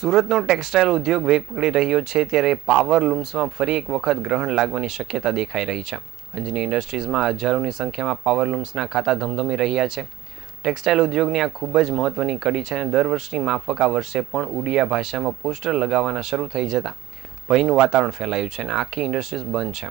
સુરતનો ટેક્સટાઇલ ઉદ્યોગ વેગ પકડી રહ્યો છે ત્યારે પાવર લૂમ્સમાં ફરી એક વખત ગ્રહણ લાગવાની શક્યતા દેખાઈ રહી છે. અંજની ઇન્ડસ્ટ્રીઝમાં હજારોની સંખ્યામાં પાવર લૂમ્સના ખાતા ધમધમી રહ્યા છે. ટેક્સટાઇલ ઉદ્યોગની આ ખૂબ જ મહત્વની કડી છે અને દર વર્ષની માફક આ વર્ષે પણ ઉડિયા ભાષામાં પોસ્ટર લગાવવાના શરૂ થઈ જતાં ભયનું વાતાવરણ ફેલાયું છે અને આખી ઇન્ડસ્ટ્રીઝ બંધ છે.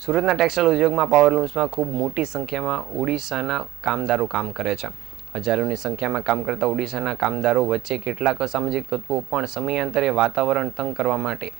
સુરતના ટેક્સટાઇલ ઉદ્યોગમાં પાવર લૂમ્સમાં ખૂબ મોટી સંખ્યામાં ઓડિશાના કામદારો કામ કરે છે. હજારોની સંખ્યામાં કામ કરતા ઓડિશાના કામદારો વચ્ચે કેટલાક અસામાજિક તત્વો પણ સમયાંતરે વાતાવરણ તંગ કરવા માટે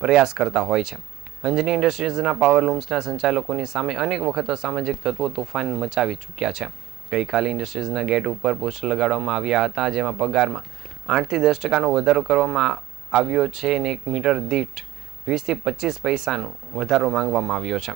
પ્રયાસ કરતા હોય છે. અંજની ઇન્ડસ્ટ્રીઝના પાવર લૂમ્સના સંચાલકોની સામે અનેક વખત અસામાજિક તત્વો તોફાન મચાવી ચૂક્યા છે. ગઈકાલે ઇન્ડસ્ટ્રીઝના ગેટ ઉપર પોસ્ટર લગાડવામાં આવ્યા હતા, જેમાં પગારમાં આઠથી દસ ટકાનો વધારો કરવામાં આવ્યો છે અને એક મીટર દીઠ વીસથી પચીસ પૈસાનો વધારો માંગવામાં આવ્યો છે.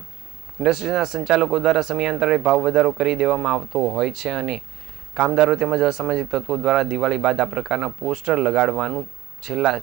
ઇન્ડસ્ટ્રીઝના સંચાલકો દ્વારા સમયાંતરે ભાવ વધારો કરી દેવામાં આવતો હોય છે અને કામદારો તેમજ અસામાજિક તત્વો દ્વારા દિવાળી બાદ આ પ્રકારના પોસ્ટર લગાડવાનું છેલ્લા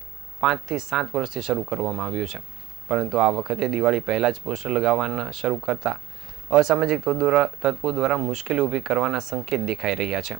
પાંચથી સાત વર્ષથી શરૂ કરવામાં આવ્યું છે. પરંતુ આ વખતે દિવાળી પહેલાં જ પોસ્ટર લગાવવાના શરૂ કરતા અસામાજિક તત્વો દ્વારા મુશ્કેલી ઊભી કરવાના સંકેત દેખાઈ રહ્યા છે.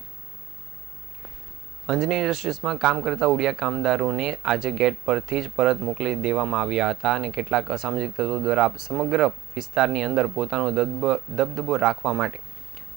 અંજની ઇન્ડસ્ટ્રીઝમાં કામ કરતા ઉડિયા કામદારોને આજે ગેટ પરથી જ પરત મોકલી દેવામાં આવ્યા હતા અને કેટલાક અસામાજિક તત્વો દ્વારા સમગ્ર વિસ્તારની અંદર પોતાનો દબદબો રાખવા માટે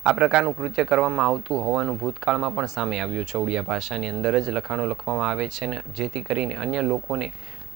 આ પ્રકારનું કૃત્ય કરવામાં આવતું હોવાનું ભૂતકાળમાં પણ સામે આવ્યું. છે ઉડિયા ભાષાની અંદર જ લખાણો લખવામાં આવે છે ને જેથી કરીને અન્ય લોકોને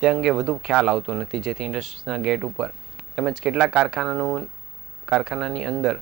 તે અંગે વધુ ખ્યાલ આવતો નથી. જેથી ઇન્ડસ્ટ્રીઝના ગેટ ઉપર તેમજ કેટલાક કારખાનાનું કારખાનાની અંદર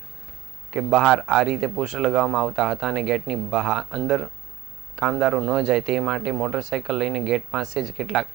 કે બહાર આ રીતે પોસ્ટર લગાવવામાં આવતા હતા અને ગેટની બહાર અંદર કામદારો ન જાય તે માટે મોટરસાઇકલ લઈને ગેટ પાસે જ કેટલાક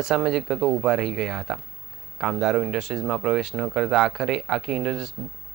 અસામાજિક તત્વો ઊભા રહી ગયા હતા. કામદારો ઇન્ડસ્ટ્રીઝમાં પ્રવેશ ન કરતા આખરે આખી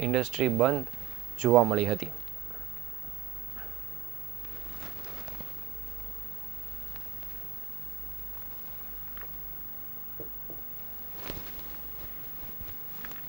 ઇન્ડસ્ટ્રી બંધ જોવા મળી હતી.